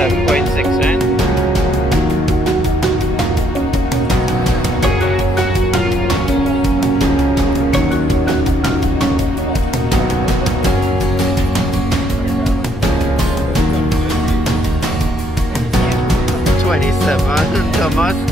47.6 man. Twenty-seven, Thomas.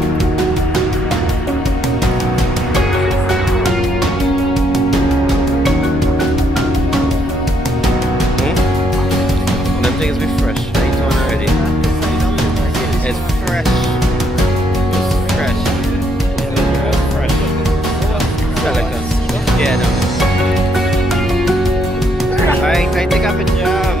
I take up a jam.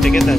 Take it then.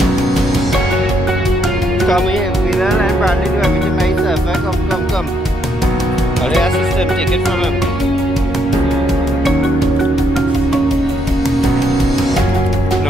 Come here, we don't let Bradley do everything by himself. eh? Come, come, come. I'll assist him, take it from him.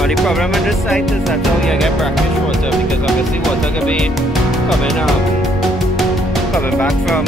The problem on this site is that how you get brackish water because obviously water can be coming um coming back from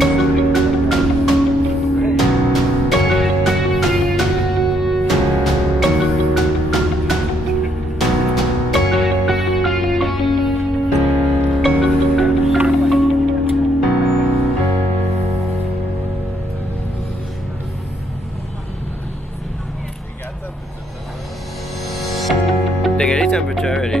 temperature.